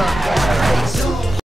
Bro.